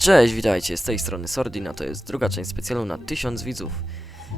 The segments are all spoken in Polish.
Cześć, witajcie, z tej strony Sordin, a to jest druga część specjalu na 1000 widzów.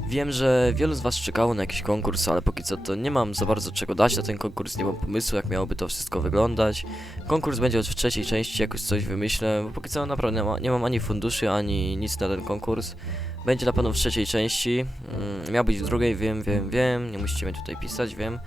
Wiem, że wielu z was czekało na jakiś konkurs, ale póki co to nie mam za bardzo czego dać na ten konkurs, nie mam pomysłu jak miałoby to wszystko wyglądać. Konkurs będzie w trzeciej części, jakoś coś wymyślę, bo póki co naprawdę nie, ma, nie mam ani funduszy, ani nic na ten konkurs. Będzie na pewno w trzeciej części, mm, miał być w drugiej, wiem, wiem, wiem, nie musicie mnie tutaj pisać, wiem.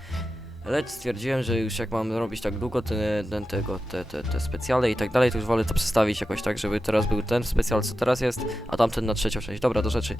Lecz stwierdziłem, że już jak mam robić tak długo te, ten, tego, te, te, te specjale i tak dalej, to już wolę to przestawić jakoś tak, żeby teraz był ten specjal, co teraz jest, a tamten na trzecią część. Dobra, do rzeczy.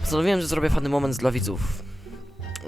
Postanowiłem, że zrobię fajny moment dla widzów.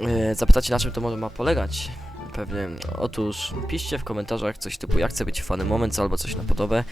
E, zapytacie, na czym to może ma polegać? Pewnie. Otóż piszcie w komentarzach coś typu, jak chcę być fany moment albo coś na podobę.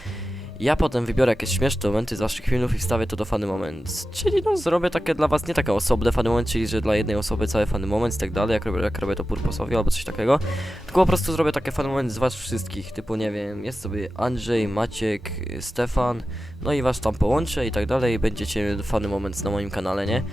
Ja potem wybiorę jakieś śmieszne momenty z waszych filmów i wstawię to do fany moment. Czyli no zrobię takie dla was nie takie osobne fany moment, czyli że dla jednej osoby cały fany moment i tak dalej, jak robię, jak robię to purposowi albo coś takiego. Tylko po prostu zrobię takie fany moment z was wszystkich, typu nie wiem, jest sobie Andrzej, Maciek, Stefan, no i was tam połączę i tak dalej, będziecie fany moment na moim kanale, nie?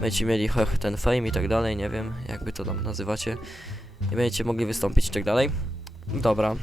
Będziecie mieli ten fame i tak dalej, nie wiem, jakby to tam nazywacie. I będziecie mogli wystąpić i tak dalej. Dobra.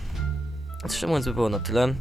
Trzy moment by było na tyle.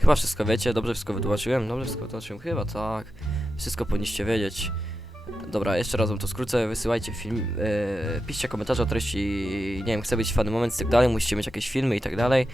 Chyba wszystko wiecie, dobrze wszystko wytłumaczyłem, dobrze wszystko wytłumaczyłem, chyba tak. Wszystko powinniście wiedzieć. Dobra, jeszcze raz wam to skrócę, wysyłajcie film, e, piszcie komentarze o treści, nie wiem, chcę być fany moment i tak dalej, musicie mieć jakieś filmy i tak dalej.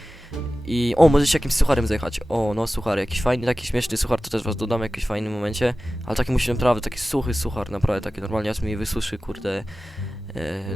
I, o, możecie jakimś sucharem zjechać, o, no suchar, jakiś fajny, taki śmieszny suchar, to też was dodam w jakimś fajnym momencie, ale taki musi naprawdę, taki suchy suchar, naprawdę, taki normalnie, aż mi wysuszy, kurde,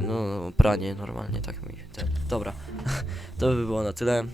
no, pranie normalnie, tak mi, ten. dobra. to by było na tyle, mm,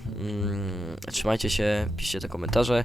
trzymajcie się, piszcie te komentarze,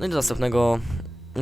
no i do następnego,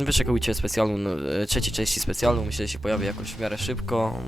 Wyczekujcie specjalu, e, trzeciej części specjalu, myślę, że się pojawi jakoś w miarę szybko.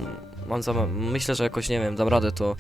Mam za, myślę, że jakoś, nie wiem, dam radę to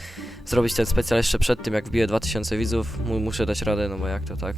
zrobić ten specjal jeszcze przed tym, jak wbiję 2000 widzów. Mu- Muszę dać radę, no bo jak to tak.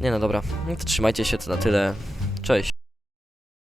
Nie no, dobra. No to trzymajcie się, to na tyle. Cześć.